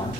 one?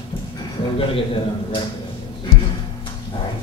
We're gonna get that on the record, I guess. All right.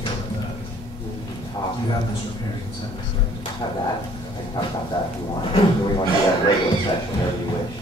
We can talk, You have this repair consent, correct? have that, I can talk about that if you want, or we want to do that regular session, whatever you wish.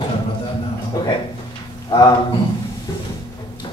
Talk about that now. Okay. Um,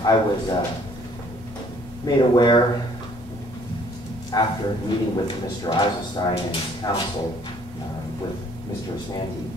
I was, uh, made aware after meeting with Mr. Eisenstein and his counsel, um, with Mr. Osmanti,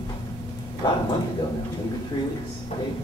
about a month ago now, maybe three weeks, maybe?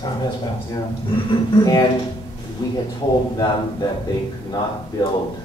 Time has passed. Yeah. And we had told them that they could not build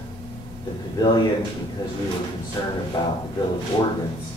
the pavilion because we were concerned about the village ordinance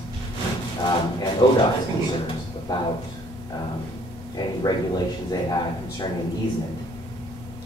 um, and ODOT's concerns about um, any regulations they had concerning easement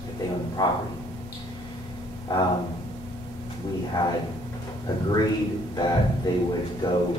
if they own the property. Um, We had agreed that they would go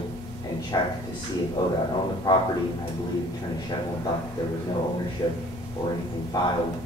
and check to see if ODOT owned the property. I believe Attorney Shevlin thought that there was no ownership or anything filed.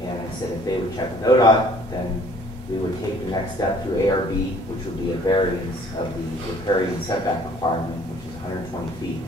And I said if they would check with ODOT, then we would take the next step through ARB, which would be a variance of the riparian setback requirement, which is 120 feet.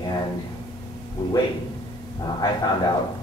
And we waited. Uh, I found out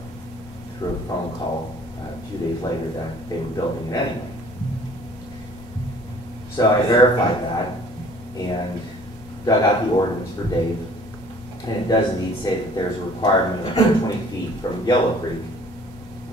through a phone call uh, a few days later that they were building it anyway. So I verified that and dug out the ordinance for Dave. And it does indeed say that there's a requirement of 20 feet from Yellow Creek.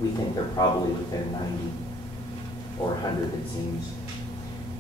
We think they're probably within 90 or 100, it seems.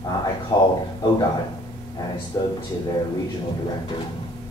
Uh, I called ODOT and I spoke to their regional director,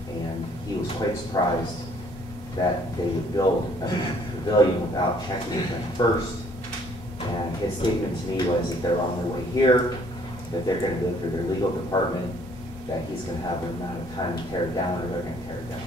and he was quite surprised that they would build a pavilion without checking with them first. And his statement to me was that they're on their way here, that they're gonna go through their legal department, that he's gonna have an amount of time to tear it down, or they're gonna tear it down.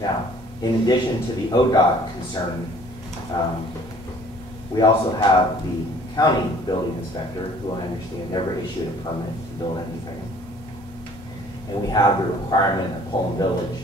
Now, in addition to the ODOT concern, um, we also have the county building inspector, who I understand never issued a permit to build anything. And we have the requirement of Poland Village,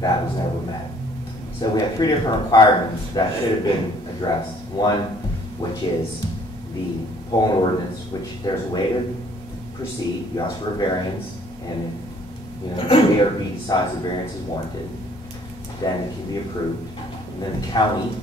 that was never met. So we have three different requirements that should have been addressed. One, which is the Poland ordinance, which there's a way to proceed. You ask for a variance, and, you know, if the ARB decides the variance is warranted, then it can be approved. And then the county,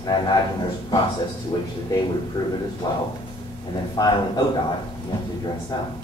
and I imagine there's a process to which that they would approve it as well. And then finally, ODOT, you have to address them.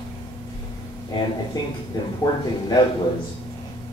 And I think the important thing to note was,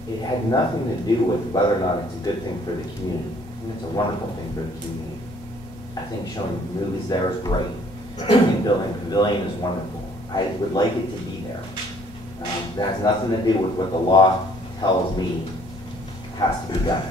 it had nothing to do with whether or not it's a good thing for the community. And it's a wonderful thing for the community. I think showing movies there is great. I think building a pavilion is wonderful. I would like it to be there. Um, That has nothing to do with what the law tells me has to be done.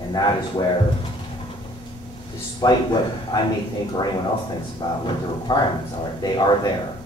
And that is where, despite what I may think or anyone else thinks about what the requirements are, they are there.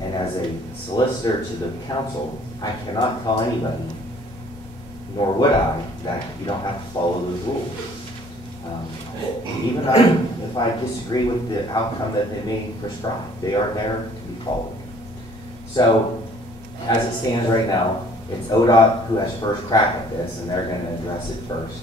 And as a solicitor to the council, I cannot tell anybody, nor would I, that you don't have to follow those rules. Um, Even if I disagree with the outcome that they may prescribe, they are there to followed. So, as it stands right now, it's ODOT who has first crack at this, and they're gonna address it first.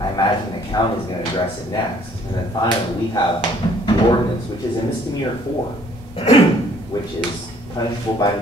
I imagine the county is gonna address it next. And then finally, we have the ordinance, which is a misdemeanor four, which is punishable by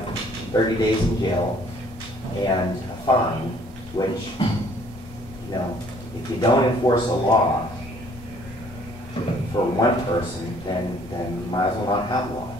thirty days in jail and a fine, which, you know, if you don't enforce a law for one person, then, then might as well not have laws.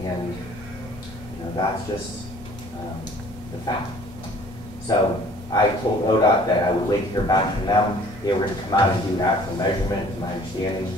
And, you know, that's just, um, the fact. So I told ODOT that I would wait to hear back from them. They were gonna come out and do an actual measurement, to my understanding,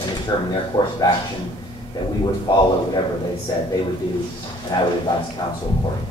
and determine their course of action, that we would follow whatever they said they would do, and I would advise council accordingly.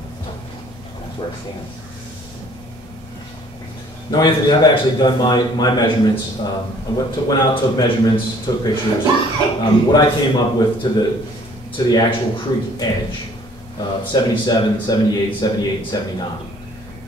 That's where it stands. No, Anthony, I've actually done my, my measurements. Um, I went, to- went out, took measurements, took pictures. Um, What I came up with to the, to the actual creek edge, uh, 77, 78, 78, 79.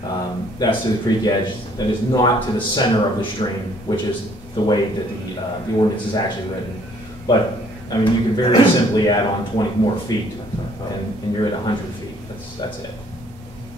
Um, That's to the creek edge. That is not to the center of the stream, which is the way that the, uh, the ordinance is actually written. But, I mean, you can very simply add on 20 more feet, and, and you're at 100 feet. That's, that's it.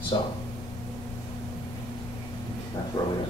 So, That's where we're at.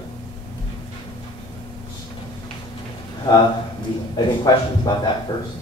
Uh, Any questions about that first?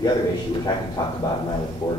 The other issue, which I can talk about in my report,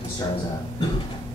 concerns a,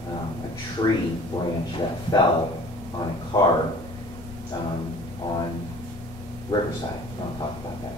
um, a tree branch that fell on a car um, on Riverside. I'll talk about that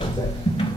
next. That's it.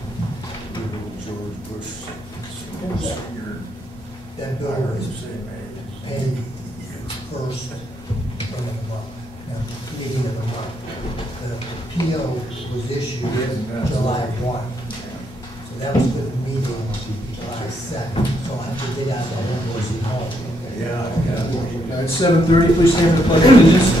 7.30. Please stand for the Pledge of Allegiance.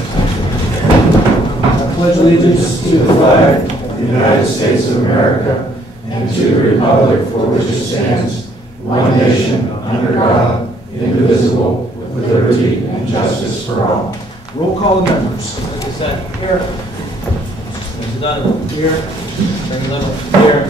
I pledge allegiance to the flag of the United States of America and to the republic for which it stands, one nation, under God, indivisible, with liberty and justice for all. Roll call the members. Mr. Sack. Here. Mr. Donovan. Here. Mr. Lemon. Here.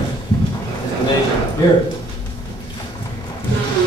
Mr. major Here.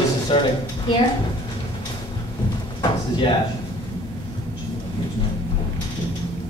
Mrs. Cerny. Here. Yash.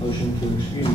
Motion to excuse.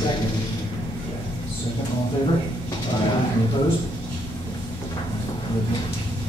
Second. Second, all in favor? Aye. Any opposed?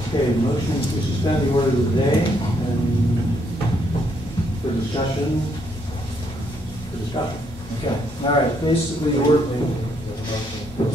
Okay, motion to suspend the order of the day and for discussion, for discussion. Okay, all right, basically, the word,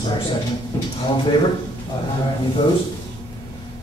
sorry, second. All in favor? Aye. Any opposed?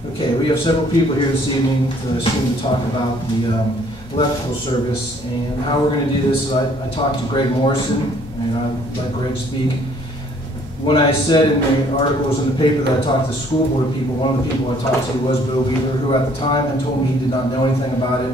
Okay, we have several people here this evening to, to talk about the um, electrical service, and how we're gonna do this is I, I talked to Greg Morrison, and I'd let Greg speak. When I said in the articles in the paper that I talked to school board people, one of the people I talked to was Bill Weaver, who at the time had told me he did not know anything about it.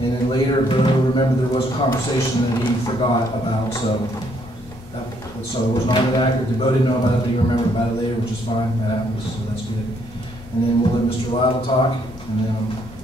And then later, Bill remembered there was a conversation that he forgot about, so. that- So it was not inaccurate, Bill didn't know about it, but he remembered about it later, which is fine, that happens, so that's good. And then we'll let Mr. Lidle talk, and then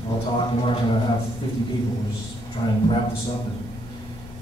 I'll talk, and we're not gonna have fifty people, we're just trying to wrap this up and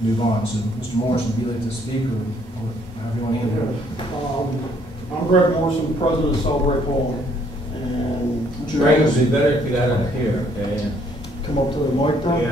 move on. So, Mr. Morrison, would you like to speak, or however you want to handle it? Um, I'm Greg Morrison, president of Celebrate Poland, and Greg, it'd be better if you got up here, okay? come up to the mic then.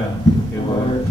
Yeah. All right.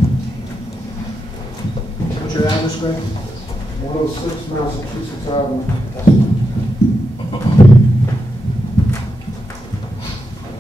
What's your address, Greg? 106 Massachusetts Avenue.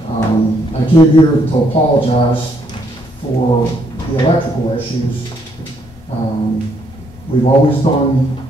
Um, I came here to apologize for the electrical issues. Um, We've always done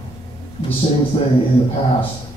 the same thing in the past.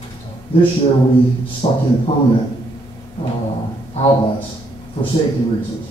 This year, we stuck in permanent uh, outlets for safety reasons.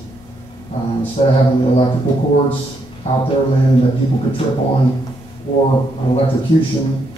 Uh, Instead of having the electrical cords out there laying that people could trip on, or an electrocution,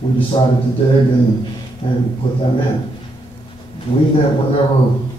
we decided to dig and, and put them in. We never, never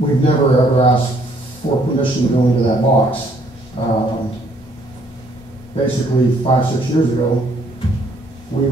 We've never ever asked for permission to go into that box. Um, Basically, five, six years ago, we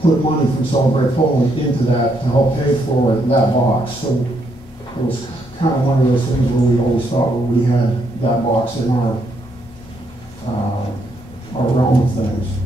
put money from Celebrate Poland into that to help pay for that box. So it was kind of one of those things where we always thought well, we had that box in our, uh, our realm of things.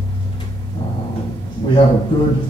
Um, We have a good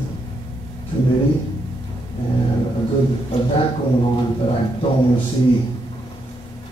committee and a good event going on don't want to see,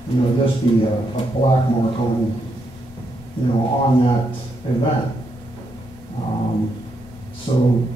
you know, this be a, a black mark on, you know, on that event. Um, So,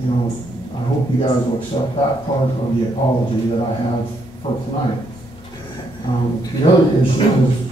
you know, I hope you guys will accept that part of the apology that I have for tonight. Um, The other issue is,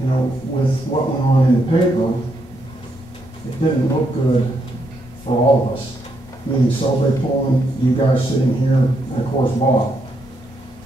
you know, with what went on in the paper, it didn't look good for all of us meaning Celebrate Poland, you guys sitting here, and of course Bob.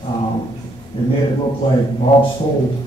Um, It made it look like Bob stole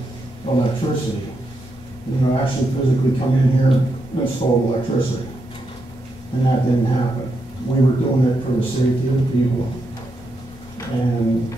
electricity. You know, actually physically come in here and stole electricity. And that didn't happen. We were doing it for the safety of the people. And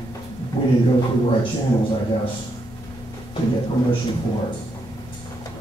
we didn't go through the right channels, I guess, to get permission for it.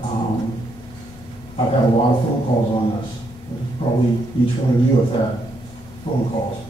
Um, I've had a lot of phone calls on this. Probably each one of you have had phone calls.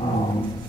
Um,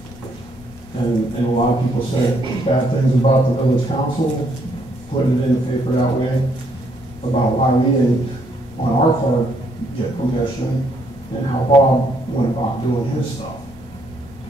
And, and a lot of people said bad things about the village council, putting it in the paper that way, about why we didn't, on our part, get permission, and how Bob went about doing his stuff.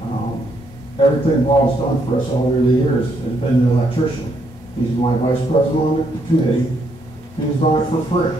Um, Everything Bob's done for us over the years has been an electrician. He's my vice president on the committee, he's done it for free.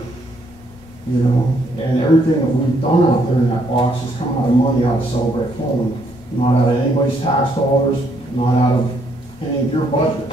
You know, and everything that we've done out there in that box has come out of money out of Celebrate Poland, not out of anybody's tax dollars, not out of any of your budget.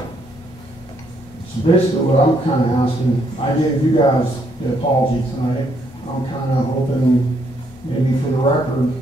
So basically what I'm kinda asking, I gave you guys the apology tonight. I'm kinda hoping, maybe for the record,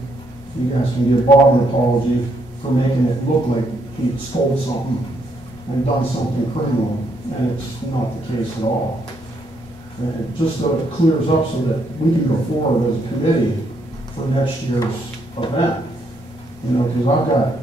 you guys can give Bob an apology for making it look like he stole something and done something criminal, and it's not the case at all. And just so it clears up so that we can go forward as a committee for next year's event. You know, because I've got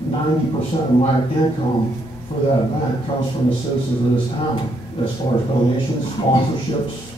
ninety percent of my income for that event comes from the citizens of this town, as far as donations, sponsorships,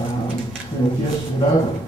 um, you know, gifts, whatever.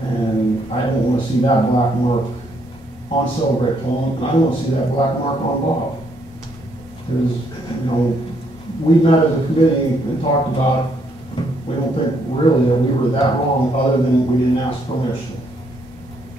And I don't wanna see that black mark on Celebrate Poland, and I don't wanna see that black mark on Bob. Because, you know, we met as a committee and talked about, we don't think really that we were that wrong, other than we didn't ask permission.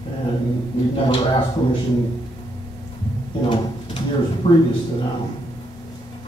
And we've never asked permission, you know, years previous to them.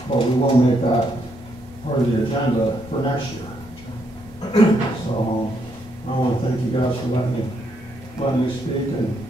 But we will make that part of the agenda for next year. So, I wanna thank you guys for letting me, letting me speak, and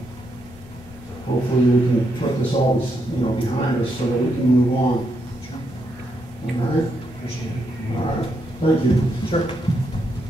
hopefully we can put this all, you know, behind us so that we can move on. All right? Appreciate it. All right, thank you. Sure.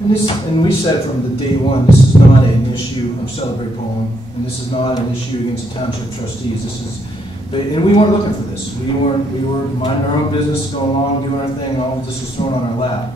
And this, and we said from the day one, this is not an issue of Celebrate Poland, and this is not an issue against the township trustees, this is, and we weren't looking for this, we weren't, we were minding our own business, going along, doing our thing, and all of this was thrown on our lap.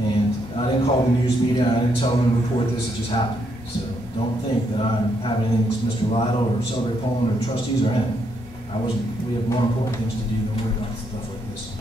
And I didn't call the news media, I didn't tell them to report this, it just happened. So don't think that I'm having anything against Mr. Lidle or Celebrate Poland or trustees or anything. I wasn't, we have more important things to do than worry about stuff like this.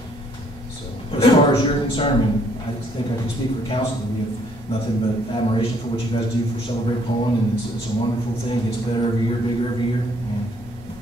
So, as far as you're concerned, I think I can speak for council, we have nothing but admiration for what you guys do for Celebrate Poland, and it's, it's a wonderful thing, it gets better every year, bigger every year, and,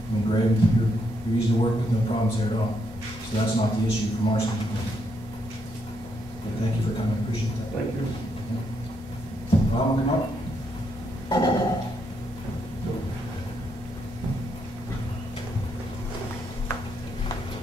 I mean, Greg, you're, you're easy to work with, no problems there at all. So that's not the issue from our standpoint. But thank you for coming, I appreciate that. Thank you. Rob, come up.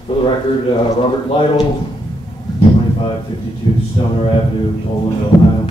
For the record, uh, Robert Lidle, 2552 Stoner Avenue, Poland, Ohio.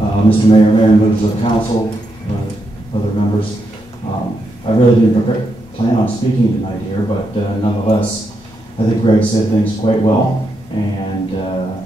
Uh, Mr. Mayor, Mayor, members of council, uh, other members, um, I really didn't plan on speaking tonight here, but uh, nonetheless, I think Greg said things quite well, and uh,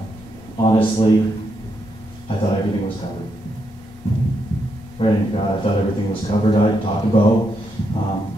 honestly, I thought everything was covered. I thought everything was covered. I talked to Bo. Um,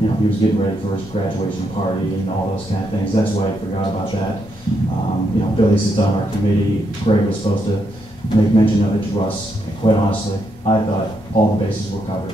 you know, he was getting ready for his graduation party and all those kind of things. That's why I forgot about that. Um, you know, Billy sits on our committee. Greg was supposed to make mention of it to us. And quite honestly, I thought all the bases were covered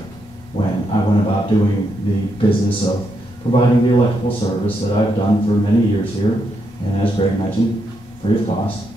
when I went about doing the business of providing the electrical service that I've done for many years here. And as Greg mentioned, free of cost.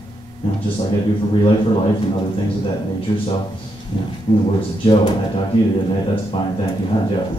You know, just like I do for Relay for Life and other things of that nature. So, you know, in the words of Joe, when I talked to you night, that's fine, thank you, huh, Joe?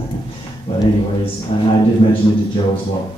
But anyways, and I did mention it to Joe as well.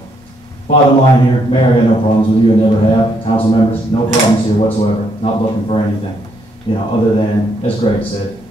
Bottom line here, Mayor, I no problems with you, I never have. Council members, no problems here whatsoever, not looking for anything. You know, other than, as Greg said,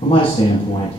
from my standpoint,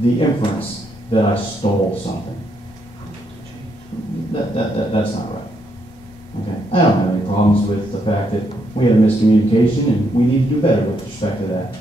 the inference that I stole something, that, that, that, that's not right. Okay, I don't have any problems with the fact that we had a miscommunication and we need to do better with respect to that.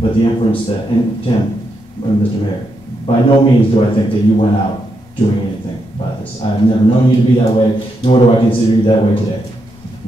But the inference that, and Tim, Mr. Mayor, by no means do I think that you went out doing anything about this. I've never known you to be that way, nor do I consider you that way today.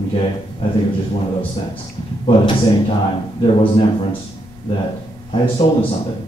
Okay, I think it was just one of those things. But at the same time, there was an inference that I had stolen something.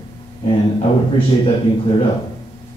And I would appreciate that being cleared up.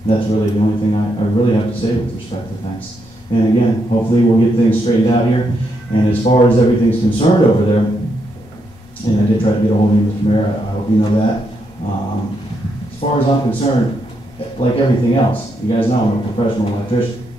That's really the only thing I, I really have to say with respect to things. And again, hopefully we'll get things straightened out here. And as far as everything's concerned over there, and I did try to get a hold of you, Mr. Mayor, I I hope you know that. Um, As far as I'm concerned, like everything else, you guys know I'm a professional electrician.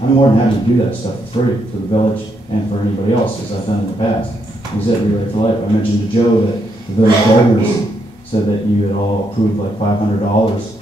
I'm more than happy to do that stuff for free for the village and for anybody else, as I've done in the past. We said Relay for Life. I mentioned to Joe that the village gardeners said that you had all approved like five hundred dollars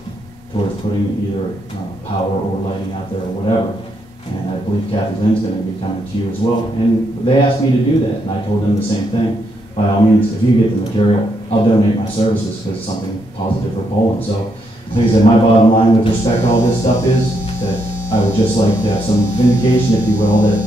towards putting either uh, power or lighting out there or whatever. And I believe Kathy Lynn's gonna be coming to you as well. And they asked me to do that, and I told them the same thing. By all means, if you get the material, I'll donate my services because it's something positive for Poland. So, I said, my bottom line with respect to all this stuff is that I would just like to have some vindication, if you will, that,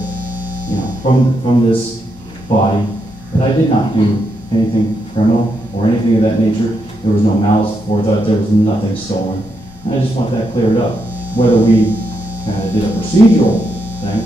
you know, from, from this body, that I did not do anything criminal or anything of that nature. There was no malice or that there was nothing stolen. And I just want that cleared up. Whether we kind of did a procedural thing,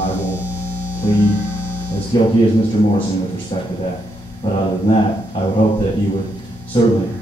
I will plead as guilty as Mr. Morrison with respect to that. But other than that, I would hope that you would certainly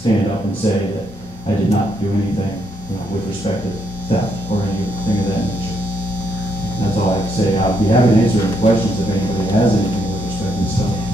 stand up and say that I did not do anything, you know, with respect to theft or anything of that nature. And That's all I have to say. I'll be happy to answer any questions if anybody has anything with respect to stuff.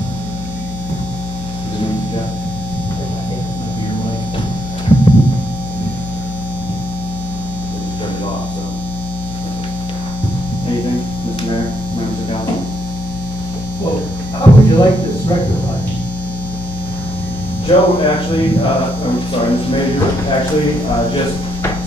Joe, actually, uh, I'm sorry, Mr. Major, actually, uh, just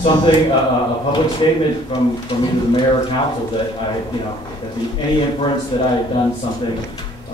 something, uh, a a public statement from, from either the mayor or council that I, you know, that the, any inference that I had done something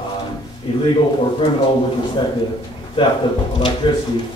um, illegal or criminal with respect to theft of electricity,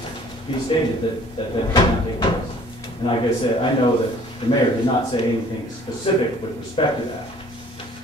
he stated that, that that could not take place. And like I said, I know that the mayor did not say anything specific with respect to that,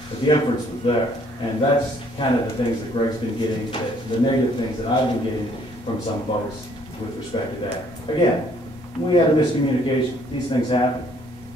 but the inference was there. And that's kind of the things that Greg's been getting, that, the negative things that I've been getting from some folks with respect to that. Again, we had a miscommunication, these things happen.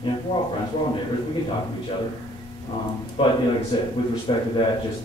You know, we're all friends, we're all neighbors, we can talk to each other. Um, But, you know, like I said, with respect to that, just,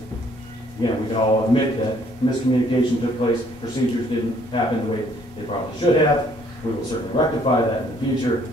again, we can all admit that miscommunication took place, procedures didn't happen the way they probably should have. We will certainly rectify that in the future.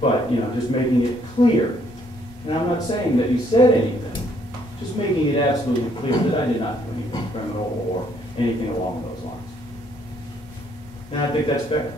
But, you know, just making it clear, and I'm not saying that you said anything, just making it absolutely clear that I did not do anything criminal or anything along those. And I think that's fair.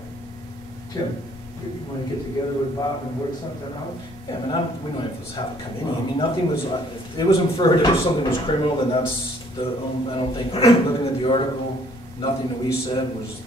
Tim, you want to get together with Bob and work something out? Yeah, I mean, I'm, we don't have to have a committee. I mean, nothing was, uh, if it was inferred if something was criminal, then that's the, um, I don't think, looking at the article, nothing that we said was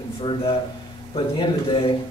inferred that. But at the end of the day,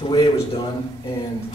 the way it was done, and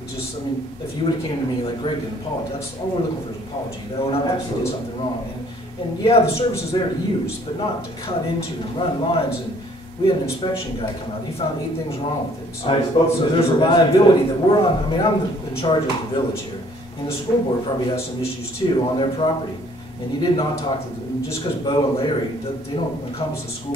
it just, I mean, if you would've came to me like Greg did, apology, that's all we're looking for is an apology. That when I actually did something wrong. And, and yeah, the service is there to use, but not to cut into and run lines. And we had an inspection guy come out, he found eight things wrong with it. So- I spoke So there's a liability that we're on, I mean, I'm the- in charge of the village here. And the school board probably has some issues too on their property. And you did not talk to them, just because Bo and Larry, they don't encompass the school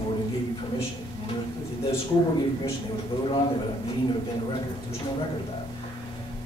board and gave you permission. If the school board gave you permission, they would have voted on, it, they would have a meeting, there would have been a record. There's no record of that.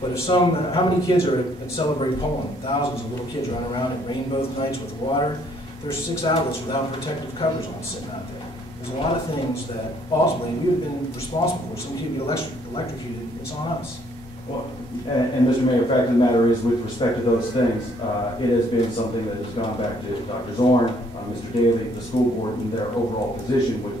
But if some, how many kids are at- at Celebrate Poland? Thousands of little kids run around at rain both nights with water. There's six outlets without protective covers on sitting out there. There's a lot of things that ultimately we have been responsible for. Some people get electric- electrocuted, it's on us. Well, and, and Mr. Mayor, fact of the matter is, with respect to those things, uh, it has been something that has gone back to Dr. Zorn, uh, Mr. Daly, the school board, and their overall position with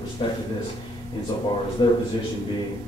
respect to this, insofar as their position being,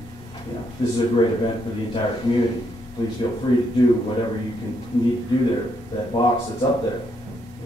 you know, this is a great event for the entire community. Please feel free to do whatever you can, need to do there, that box that's up there.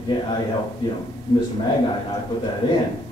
Again, I helped, you know, Mr. Magni and I put that in.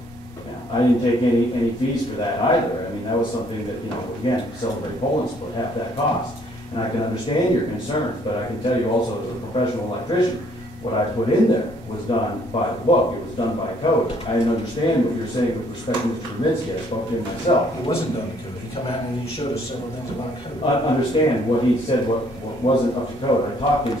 You I didn't take any, any fees for that either. I mean, that was something that, you know, again, Celebrate Poland split half that cost. And I can understand your concerns, but I can tell you also as a professional electrician, what I put in there was done by the book, it was done by code. I didn't understand what you're saying with respect to Mr. Kaminsky, I spoke to him myself. It wasn't done to code. He come out and he showed us several things about code. I understand what he said, what, what wasn't up to code. I talked to him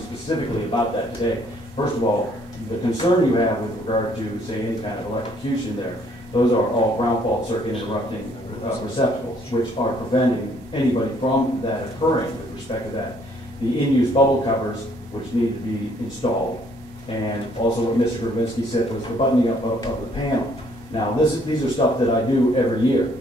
specifically about that today. First of all, the concern you have with regard to, say, any kind of electrocution there, those are all ground fault circuit interrupting uh, receptacles, which are preventing anybody from that occurring with respect to that. The in-use bubble covers, which need to be installed, and also what Mr. Gravinsky said was the buttoning up of, of the panel. Now, this, these are stuff that I do every year,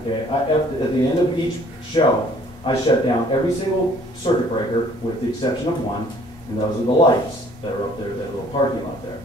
okay? I, at, the- at the end of each show, I shut down every single circuit breaker with the exception of one, and those are the lights that are up there, that little parking lot there.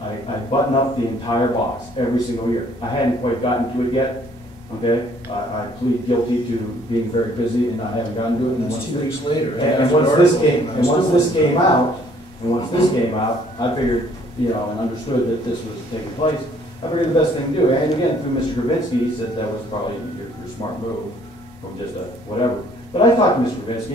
I, I button up the entire box every single year. I hadn't quite gotten to it yet, okay? I, I plead guilty to being very busy and I haven't having gotten to it. and That's once two weeks later. And, and once this came, and once this came out, and once this came out, I figured, you know, and understood that this was taking place, I figured the best thing to do, and again, through Mr. Gravinsky, he said that was probably your, your smart move, from just a whatever. But I talked to Mr. Gravinsky,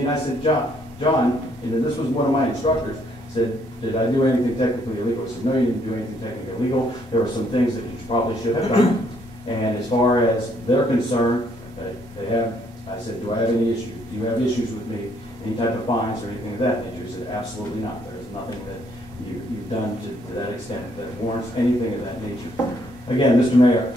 and I said, John, John, and this was one of my instructors, said, did I do anything technically illegal? I said, no, you didn't do anything technically illegal, there were some things that you probably should have done. And as far as they're concerned, they, they have, I said, do I have any issues? Do you have issues with me, any type of fines or anything of that nature? He said, absolutely not. There's nothing that you, you've done to, to that extent that warrants anything of that nature. Again, Mr. Mayor,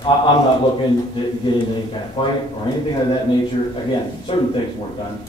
I, I'm not looking to get into any kind of fight or anything of that nature. Again, certain things weren't done,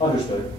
understood.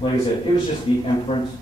Like I said, it was just the inference.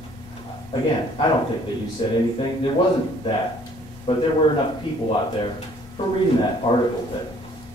Again, I don't think that you said anything. There wasn't that. But there were enough people out there for reading that article that,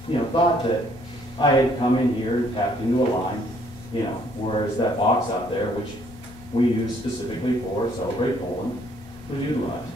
you know, thought that I had come in here and tapped into a line, you know, whereas that box out there, which we use specifically for Celebrate Poland, was utilized.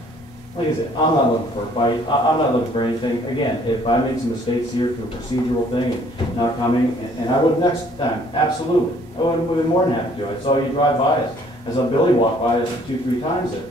Like I said, I'm not looking for a fight, I, I'm not looking for anything. Again, if I made some mistakes here through a procedural thing and not coming, and, and I would next time, absolutely. I would have been more than happy to. I saw you drive by us. I saw Billy walk by us two, three times there.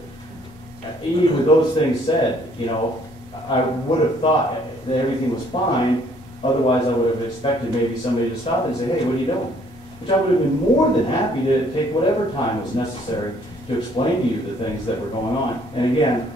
Uh, Even with those things said, you know, I would have thought that everything was fine, otherwise I would have expected maybe somebody to stop and say, hey, what are you doing? Which I would have been more than happy to take whatever time was necessary to explain to you the things that were going on. And again,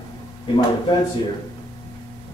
in my defense here,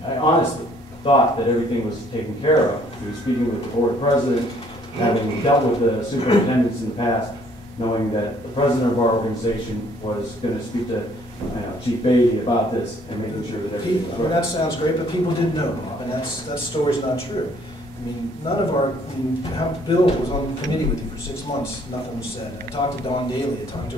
I honestly thought that everything was taken care of. Through speaking with the board president, having dealt with the superintendents in the past, knowing that the president of our organization was going to speak to you know, Chief Beatty about this and making sure that everything People, I was mean, that sounds great, but people didn't know, Bob, and that's, that story's not true. I mean, none of our, I mean, how, Bill was on the committee with you for six months, nothing was said. I talked to Don Daly, I talked to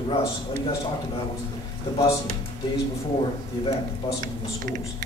Russ, all you guys talked about was the busing, days before the event, the busing from the schools.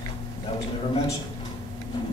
That was never mentioned.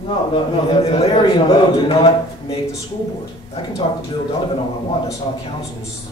No, no, no. And that- and that- Larry that's and not- Bo did not make the school board. I can talk to Bill Donovan all I want, that's not council's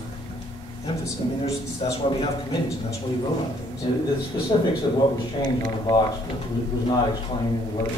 emphasis. I mean, there's, that's why we have committees, and that's why we vote on things. And The specifics of what was changed on the box was- was not explained, and what,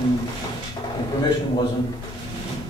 and- the permission wasn't,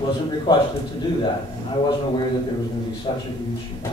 wasn't requested to do that. And I wasn't aware that there was going to be such a huge uh,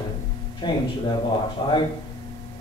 change to that box. I,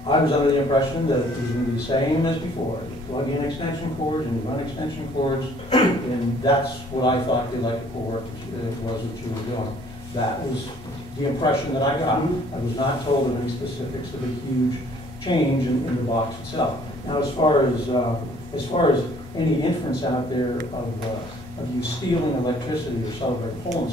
I was under the impression that it was going to be the same as before. You Plug in extension cords and you run extension cords, and that's what I thought the electrical work uh, was that you were doing. That was the impression that I got. I was not told of any specifics of a huge change in, in the box itself. Now, as far as, uh, as far as any inference out there of, uh, of you stealing electricity or celebrating Poland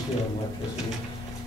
stealing electricity,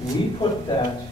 we put that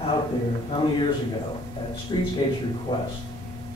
out there how many years ago at Streetscape's request,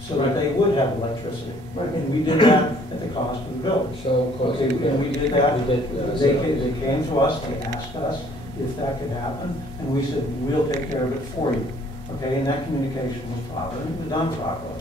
so that they would have electricity. And we did that at the cost of the village. So, Okay, and we did that. We did, uh, They came, they came to us, they asked us if that could happen, and we said, we'll take care of it for you. Okay, and that communication was proper, and it was done properly.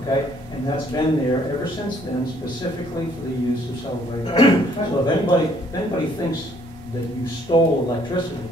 Okay, and that's been there ever since then, specifically for the use of Celebrate Poland. So if anybody, if anybody thinks that you stole electricity,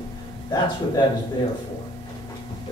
that's what that is there for.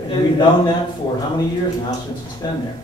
And we've known uh, that for how many years now since it's been there?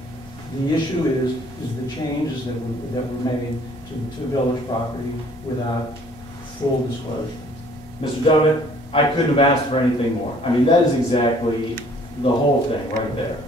The issue is, is the changes that were, that were made to, to village property without full disclosure. Mr. Donovan, I couldn't have asked for anything more. I mean, that is exactly the whole thing right there.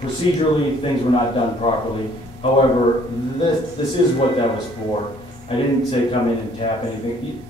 Procedurally, things were not done properly. However, this, this is what that was for. I didn't say come in and tap anything.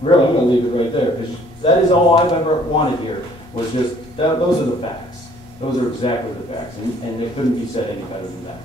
Really, I'm gonna leave it right there, because that is all I've ever wanted here, was just, that, those are the facts. Those are exactly the facts, and, and it couldn't be said any better than that.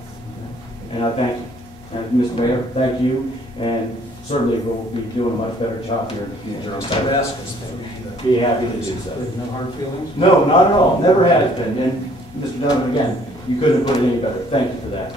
And I thank you. And Mr. Mayor, thank you, and certainly we'll be doing a much better job here in the future. Next time ask us, if we do. Be happy to do so. There's no hard feelings? No, not at all, never has been, and Mr. Donovan, again, you couldn't have put it any better, thank you for that.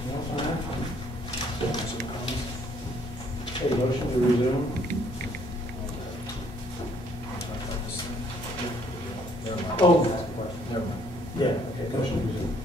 Anything else on that? Okay, motion to resume. Oh, that's the question. Never mind. Yeah, okay, motion to resume.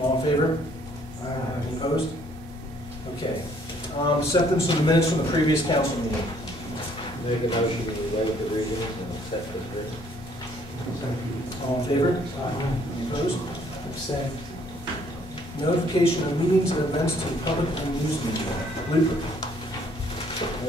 All in favor? Any opposed? Okay. Um, acceptance of the minutes from the previous council meeting. Make a motion to waive the readings and accept the bid. All in favor? Any opposed? Abstained. Notification of meetings and events to the public and news media. Blooper.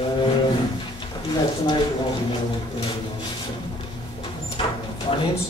Um, You got tonight, there won't be no one for everyone. Finance?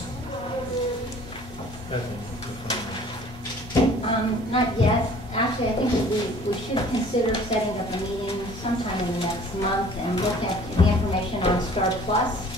Um, not yet. Actually, I think that we, we should consider setting up a meeting sometime in the next month and look at the information on Star Plus.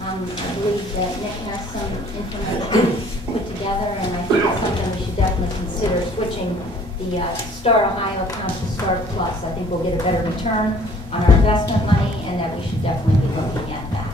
Um, I believe that Nick has some information put together, and I think it's something we should definitely consider switching the uh, Star Ohio account to Star Plus. I think we'll get a better return on our investment money, and that we should definitely be looking at that.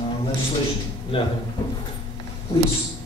Uh, Legislation? Nothing. Police?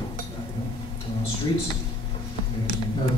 Uh, Streets? Well,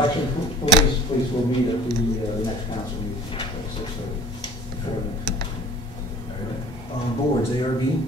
Uh, actually, po- police, police will meet at the uh, next council meeting at six thirty. uh, Boards, ARB?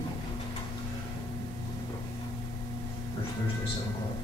First Thursday, seven o'clock.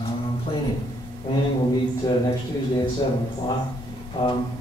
Uh, Planning? Planning will meet uh, next Tuesday at seven o'clock. Um,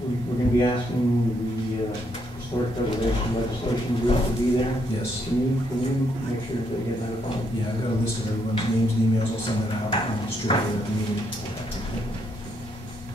we- We're going to be asking the uh, historic preservation legislation group to be there. Yes. Can you, can you make sure that they get notified? Yeah, I've got a list of everyone's names and emails, I'll send that out and distribute it at the meeting.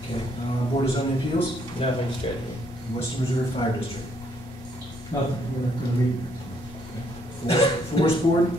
Okay, uh, Board of Zoning Appeals, Nothing scheduled. Western Reserve Fire District. Nothing, we're not gonna meet. Forest- Forest Board?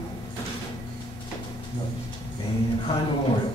And High Memorial.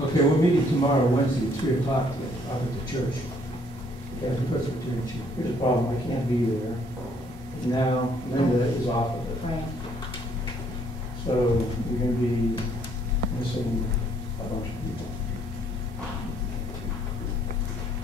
Okay, we're meeting tomorrow, Wednesday, at three o'clock, up at the church. Yeah, because of church. Here's the problem, I can't be there. Now Linda is off of it, Right. so you're going to be missing a bunch of people.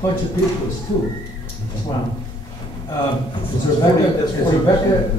Bunch of people is two. Well, Um, Is That's Rebecca, forty- that's is forty Rebecca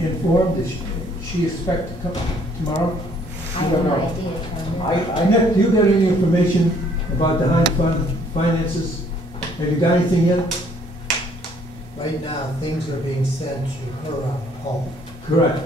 informed, that she- she expect to come tomorrow? I have no idea, I, I never, do you got any information about the Heinz Fund finances? Have you got anything yet? Right now, things are being sent to her on home. Correct.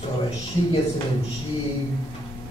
So as she gets it and she,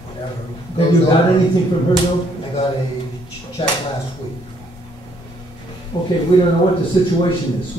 whatever. Have you got over- anything from her though? I got a ch- check last week. Okay, we don't know what the situation is.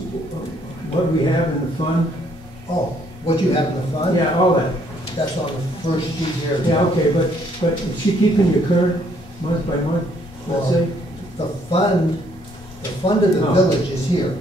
What we have in the fund? Oh, what you have in the fund? Yeah, all that. That's on the first sheet here. Yeah, okay, but, but is she keeping you current month by month, let's say? The fund, the fund of the No. village is here.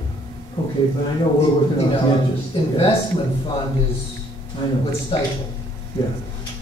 Okay, but I know we're working You on know, the interest. Yeah, Investment fund is I know, with Stifel, yeah,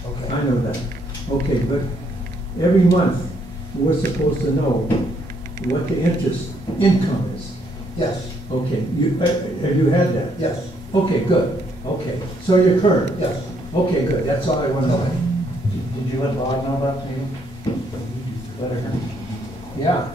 okay? I know that. Okay, but every month, we're supposed to know what the interest income is. Yes, Okay, you, uh, have you had that? yes, Okay, good, okay, so you're current? yes. Okay, good, that's all I want to know. did you let Bob know about the meeting? Let her know. Yeah,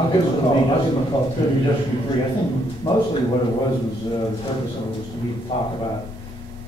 I'll give him a call, I'll give him a call. Could be just be free. I think mostly what it was, was, uh, the purpose of it was to meet and talk about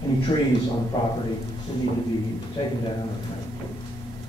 any trees on the property that need to be taken down or trimmed.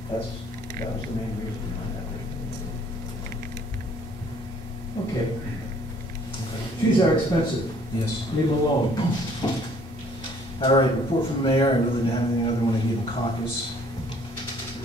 That's, that was the main reason behind that. Okay. Trees are expensive, Yes. leave them alone. All right, report from the mayor, I really didn't have anything other one to give in caucus.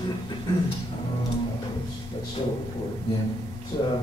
Um, That's- That's still a report. Yeah, It's, uh,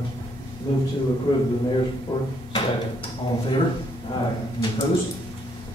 move to approve the mayor's report. Second. all in favor? Aye. Any opposed?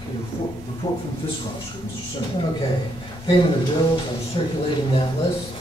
Okay, report, report from fiscal officer, Mr. Simmons. Okay, payment of bills, I'm circulating that list.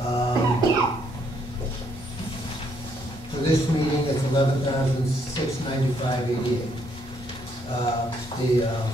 Um, For this meeting, it's eleven thousand six ninety-five eighty-eight. The, uh,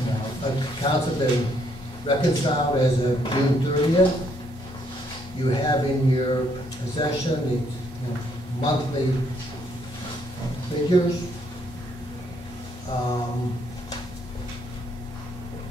you know, accounts have been reconciled as of June thirtieth. You have in your possession the you know, monthly figures. Um,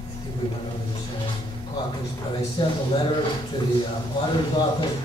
I think we went over this in the caucus, but I sent a letter to the uh, auditor's office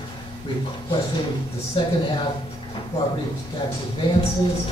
requesting the second half property tax advances.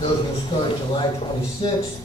Those will start July twenty-sixth.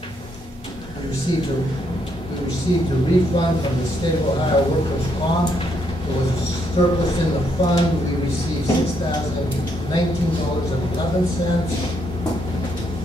We received a, we received a refund from the state of Ohio workers' comp. There was a surplus in the fund. We received six thousand nineteen dollars and eleven cents.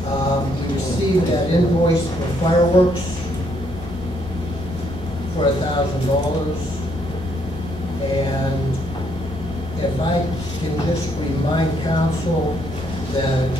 Um, we received that invoice for fireworks for a thousand dollars. And if I can just remind council that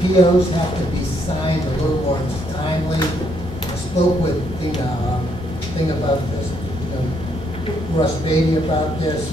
POs have to be signed a little more timely. I spoke with, the um, thing about this, you know, Russ Beatty about this,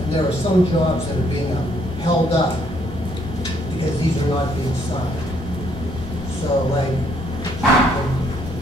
and there are some jobs that are being um, held up because these are not being signed. So like,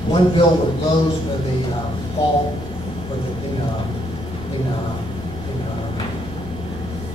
one bill with Lowe's for the uh, hall, for the, in, uh, uh, in, uh,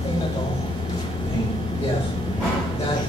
thing at the hall. Yes, that,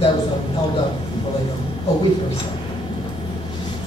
that was um, held up for like a, a week or so.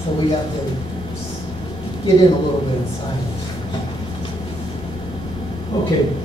So we have to get in a little bit and sign this. Okay,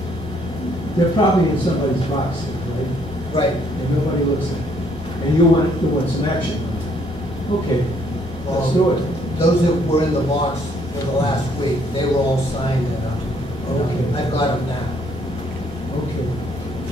they're probably in somebody's box, right? Right, And nobody looks at it. And you want, to want some action on it. Okay, let's do it. those that were in the box for the last week, they were all signed and, uh, Okay. I've got them now. Okay,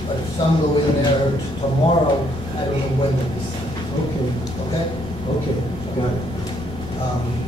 But if some go in there tomorrow, I don't know when they'll be signed, okay, okay? okay, got it. Um,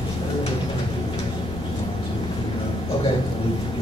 Okay,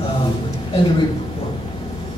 um, and the report.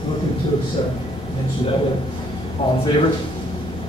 Looking to accept. Mention that. All in favor?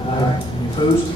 Aye. Any opposed?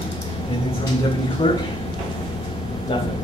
Anything from the Deputy Clerk? Nothing.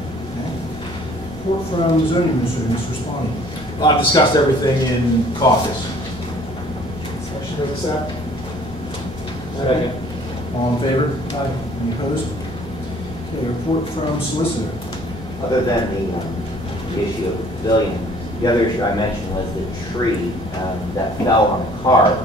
Report from the zoning administrator, Mr. Spani. I've discussed everything in caucus. Motion to accept. Second. All in favor? Aye. Any opposed? Okay, report from solicitor. Other than the um, the issue of the pavilion, the other issue I mentioned was the tree um, that fell on the car.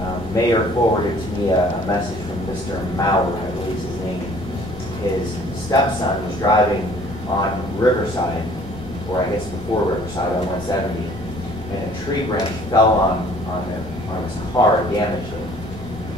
Um, Mayor forwarded to me a a message from Mr. Mauer, I believe his name. His stepson was driving on Riverside, or I guess before Riverside on 170, and a tree branch fell on, on the- on his car, and damaged it.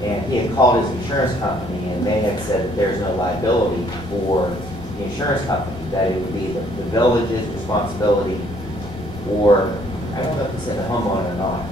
And he had called his insurance company, and they had said that there's no liability for the insurance company, that it would be the the village's responsibility, or, I don't know if he said the homeowner or not.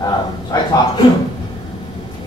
Um, So I talked to him,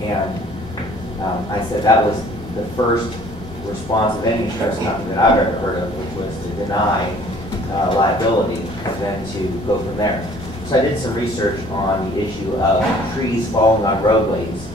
and um, I said that was the first response of any insurance company that I've ever heard of, which was to deny uh, liability, and then to go from there. So I did some research on the issue of trees falling on roadways,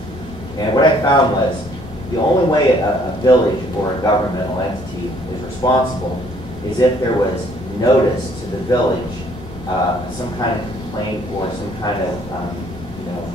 and what I found was, the only way a, a village or a governmental entity is responsible is if there was notice to the village, uh, some kind of complaint or some kind of, um, you know,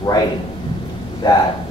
writing that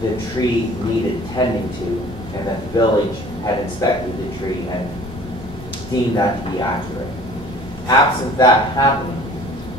the tree needed tending to, and that the village had inspected the tree and deemed that to be accurate. Absent that happening,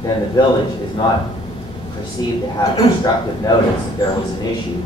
then the village is not perceived to have constructive notice that there was an issue.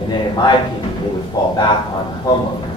And then, in my opinion, it would fall back on the homeowner.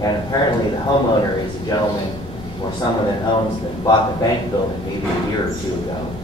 And apparently, the homeowner is a gentleman or someone that owns, that bought the bank building maybe a year or two ago.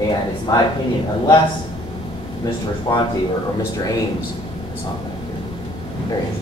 And it's my opinion, unless Mr. Responti or, or Mr. Ames, it's not back here. There.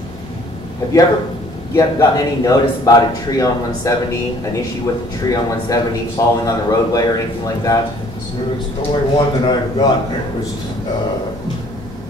Have you ever, you have gotten any notice about a tree on 170, an issue with a tree on 170 falling on the roadway or anything like that? There was the only one that I've gotten, it was, uh,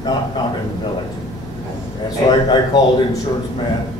not, not in the village. And so I, I called insurance man,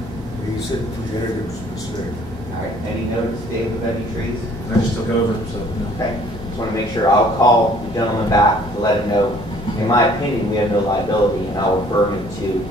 he said, forget it, it was a mistake. All right, any notice, Dave, of any trees? I just took over, so, no. Okay, just want to make sure, I'll call the gentleman back to let him know, in my opinion, we have no liability, and I'll refer him to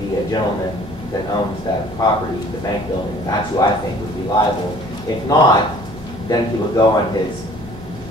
the uh, gentleman that owns that property, the bank building, and that's who I think would be liable. If not, then he would go on his,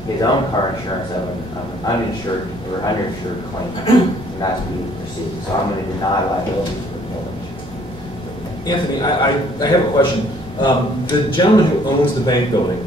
his own car insurance of an uninsured or underinsured claim, and that's what he would. So I'm going to deny liability for the village. Anthony, I, I, I have a question. Um, the gentleman who owns the bank building,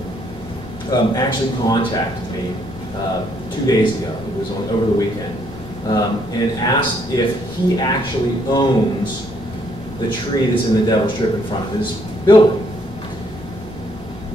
um, actually contacted me, uh, two days ago, it was on, over the weekend, um, and asked if he actually owns the tree that's in the Devil's strip in front of his building.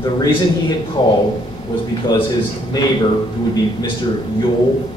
The reason he had called was because his neighbor, who would be Mr. Yule,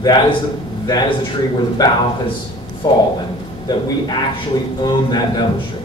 that is the, that is the tree where the bough has fallen, that we actually own that devil strip.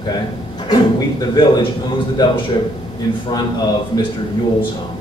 Okay? So we, the village owns the devil strip in front of Mr. Yule's home.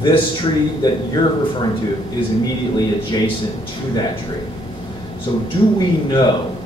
This tree that you're referring to is immediately adjacent to that tree. So do we know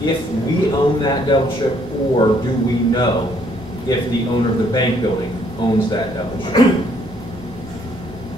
if we own that devil strip, or do we know if the owner of the bank building owns that devil strip.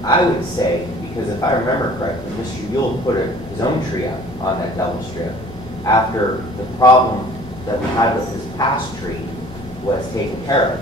I would say, because if I remember correctly, Mr. Yule put a- his own tree up on that devil strip after the problem that we had with his past tree was taken care of.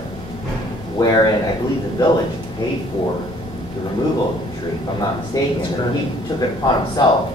Wherein I believe the village paid for the removal of the tree, if I'm not mistaken, and he took it upon himself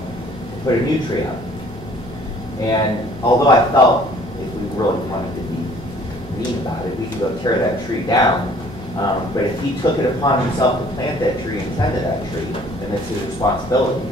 to put a new tree up. And although I felt if we really wanted to be mean about it, we can go tear that tree down. Um, but if he took it upon himself to plant that tree and tend to that tree, then it's his responsibility.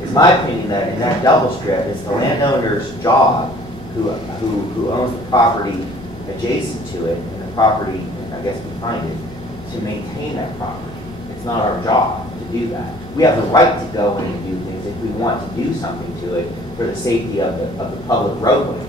It's my opinion that in that devil strip, it's the landowner's job, who, who, who owns the property adjacent to it, and the property, I guess behind it, to maintain that property. It's not our job to do that. We have the right to go in and do things if we want to do something to it for the safety of the, of the public roadway.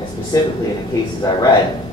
And specifically in the cases I read,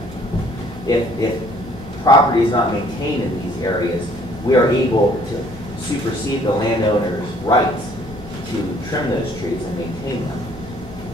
if, if property is not maintained in these areas, we are able to supersede the landowner's rights to trim those trees and maintain them.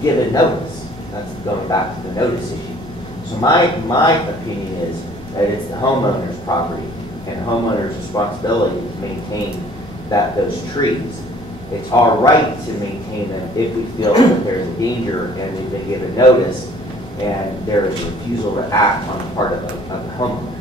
Given notice, that's going back to the notice issue. So my, my opinion is that it's the homeowner's property and homeowner's responsibility to maintain that, those trees. It's our right to maintain them if we feel that there's a danger and we've been given notice and there is a refusal to act on the part of the, of the homeowner.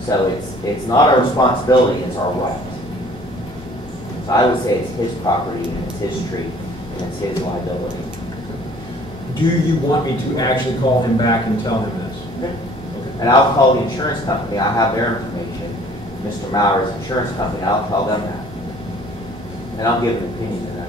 So it's, it's not our responsibility, it's our right. So I would say it's his property and it's his tree and it's his liability. Do you want me to actually call him back and tell him this? Okay. And I'll call the insurance company, I have their information, Mr. Mauer's insurance company, I'll tell them that. And I'll give an opinion to that.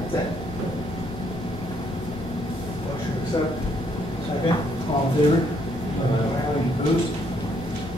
That's it. Motion accept. Second. All in favor? Any opposed?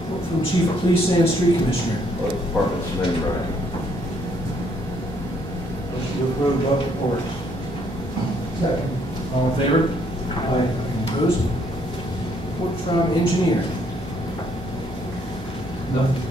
Report From Chief of Police and Street Commissioner. Department submitted, right? Motion to approve both reports. Second. All in favor? Aye. Any opposed? Report from engineer. Nothing.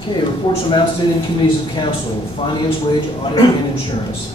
Okay, reports from outstanding committees of council, finance, wage, audit, and insurance.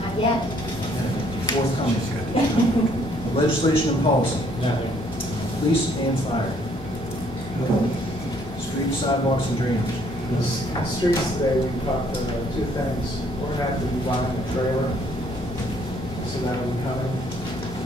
Not yet. Forthcoming. Legislation and policy. Nothing. Police and fire. streets, sidewalks, and drainage. The streets today, we talked, uh, two things. We're gonna have to be buying a trailer, so that'll be coming,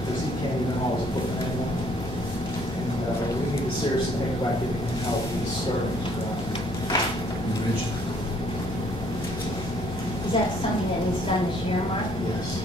because he can't even haul his equipment anymore. And, uh, we need to seriously think about getting him help, he's starting to, Bridge. Is that something that needs done this year, Mark? yes.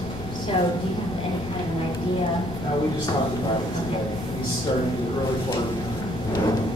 So do you have any kind of an idea? Uh, we just talked about it today, he's starting to get really far behind.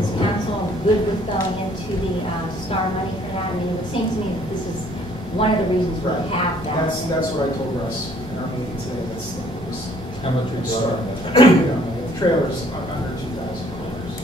Is council good with going into the uh, star money for that? I mean, it seems to me that this is one of the reasons we Right. have that. That's, that's what I told Russ in our meeting today, that's, was. How much we we start. start? The trailer's under two thousand dollars,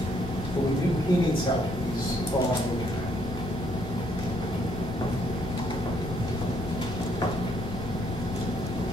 but we do, he needs help, he's falling behind.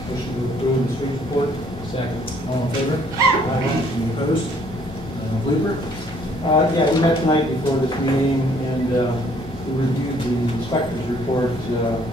Motion to approve the street report. Second. All in favor? Aye. Any opposed? Uh, Bleeper? Uh, Yeah, we met tonight before this meeting, and uh, we reviewed the inspector's report uh,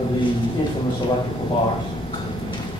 of the infamous electrical box.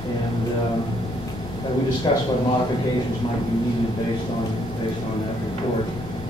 And um, we discussed what modifications might be needed based on, based on that report.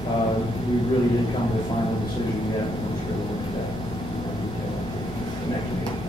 Uh, We really didn't come to a final decision yet, I'm sure we'll look at that next meeting.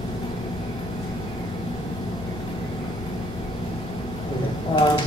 Um,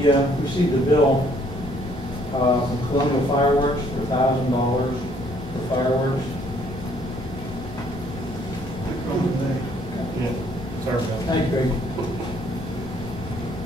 We uh, received a bill uh, from Colonial Fireworks for thousand dollars for fireworks. Yeah. Sorry about that. Thank you, Greg.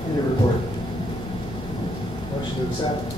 Any report? Motion to accept.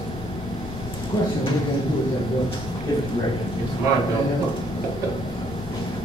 Question, what are you gonna do with that bill? Give it to Greg. It's my We don't have,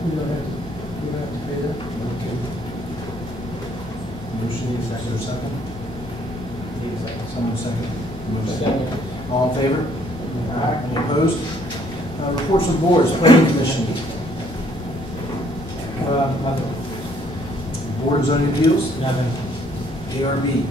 we don't have to pay that? Okay. Motion, is there a second? Someone second? Second. All in favor? Aye. Any opposed? Uh, Reports of boards, planning commission, Uh, Nothing. board of zoning appeals, Nothing. ARB.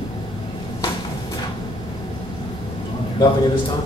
Nothing at this time?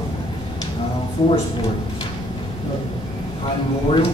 Uh, Forest board, High Memorial,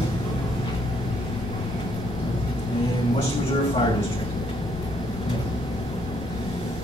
And Western Reserve Fire District.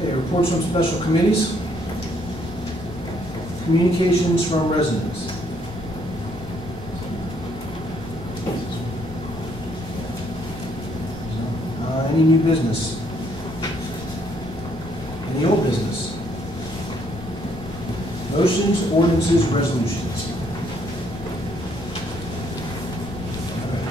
Okay, reports from special committees. Communications from residents. Uh, Any new business? Any old business? Motions, ordinances, resolutions.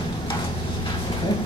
Okay.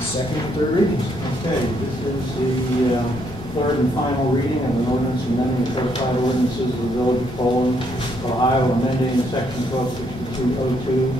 Second and third readings. Okay, this is the uh, third and final reading of an ordinance amending the codified ordinances of the Village of Poland, Ohio, amending section 126202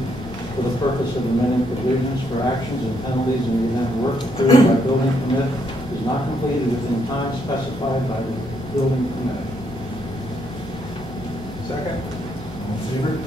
for the purpose of amending provisions for actions and penalties in the event work approved by building permit is not completed within time specified by the building permit. Second? All in favor?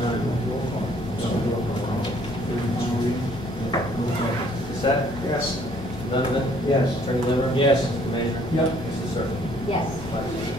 Uh, roll call. Third and final reading. Roll call. Cassett? Yes. Donovan? Yes. Attorney Liver? Yes. Mr. Major? Yep. Mrs. Zerko? Yes. Five zero.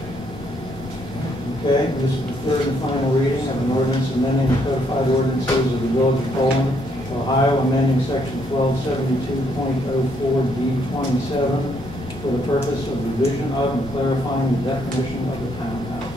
Okay, this is the third and final reading of an ordinance amending the codified ordinances of the Village of Poland, Ohio, amending section twelve seventy-two point oh four D twenty-seven for the purpose of revision of and clarifying the definition of the townhouse.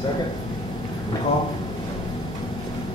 Second? Roll call.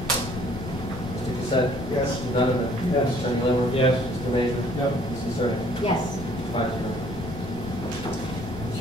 Mr. Cassett? Yes. Mr. Donovan? Yes. Attorney Liver? Yes. Mr. Major? Yep. Mrs. Zerko? Yes. Five zero.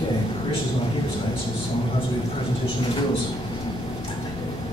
Okay, Chris is not here tonight, so someone has to do the presentation of the bills.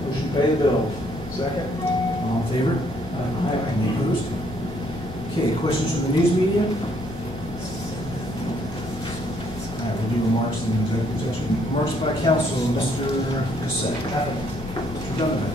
Motion to pay the bill. Second? All in favor? Any opposed? Okay, questions from the news media? All right, we'll do remarks in the executive session. Remarks by council, Mr. Cassett. Mr. Donovan.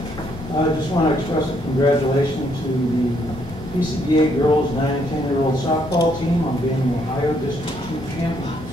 I just want to express a congratulations to the PCBA girls nine and 10-year-old softball team on being the Ohio District Two champions.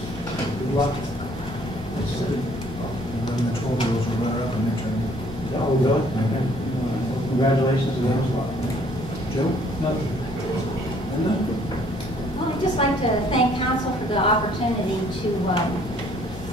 Well, I'd just like to thank council for the opportunity to um,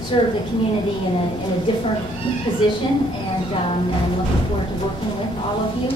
serve the community in a, in a different position, and um, I'm looking forward to working with all of you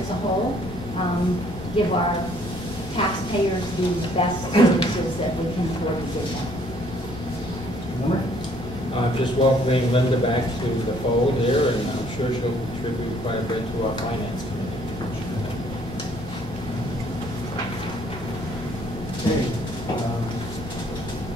as a whole, um, to give our taxpayers the best services that we can afford to give them. Number? Uh, Just welcoming Linda back to the fold here, and I'm sure she'll contribute quite a bit to our finance committee. Okay. um,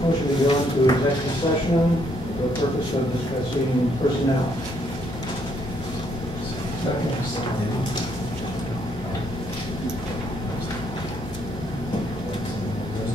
Motion to go into executive session for the purpose of discussing personnel.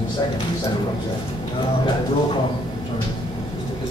Second. Second. Uh, roll call.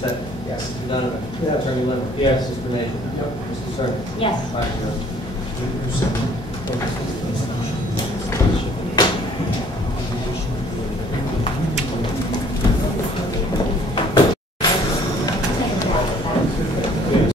Cassett. Yes. Mr. Donovan. Yes. Attorney Lemon. Yes. Mr. Major. Yep. Mr. Serna. Yes. Five zero.